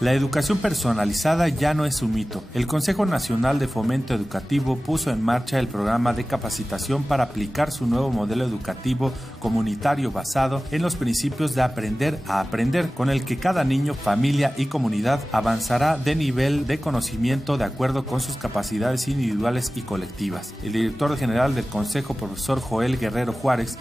La educación personalizada ya no es un mito. El Consejo Nacional de Fomento Educativo puso en marcha el programa de capacitación para aplicar su nuevo modelo educativo comunitario basado en los principios de aprender a aprender, con el que cada niño, familia y comunidad avanzará de nivel de conocimiento de acuerdo con sus capacidades individuales y colectivas. El director general del Consejo, profesor Joel Guerrero Juárez,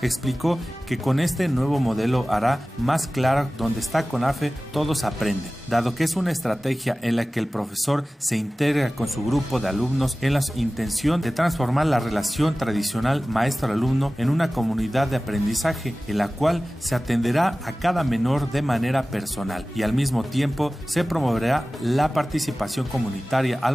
explicó que con este nuevo modelo hará más claro donde está CONAFE todos aprenden, dado que es una estrategia en la que el profesor se integra con su grupo de alumnos en la intención de transformar la relación tradicional maestro-alumno en una comunidad de aprendizaje en la cual se atenderá a cada menor de manera personal y al mismo tiempo se promoverá la participación comunitaria al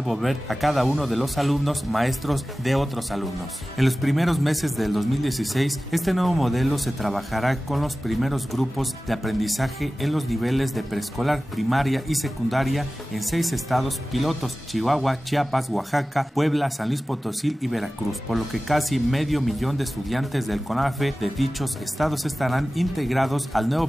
volver a cada uno de los alumnos maestros de otros alumnos. En los primeros meses del 2016, este nuevo modelo se trabajará con los primeros grupos de aprendizaje en los niveles de preescolar, primaria y secundaria en seis estados pilotos, Chihuahua, Chiapas, Oaxaca, Puebla, San Luis Potosí y Veracruz, por lo que casi medio millón de estudiantes del CONAFE de dichos estados estarán integrados al nuevo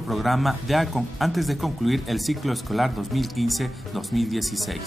programa de ACON antes de concluir el ciclo escolar 2015-2016.